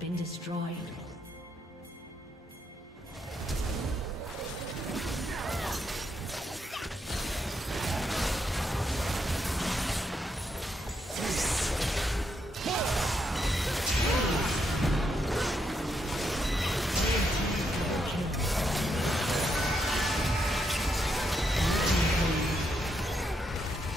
Been destroyed.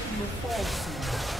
Plate will fall soon.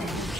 Thank you.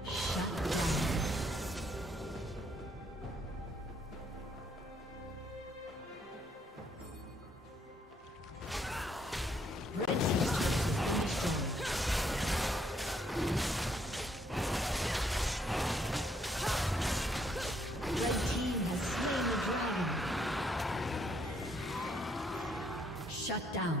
Shut down.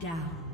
Down.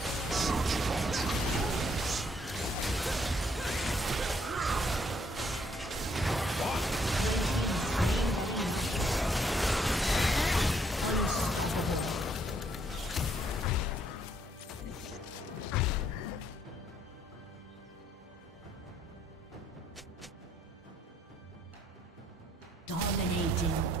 Dominating.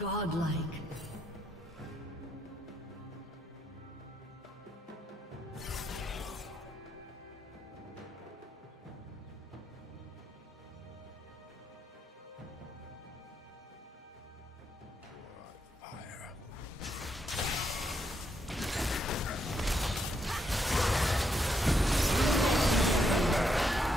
godlike.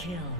Kill.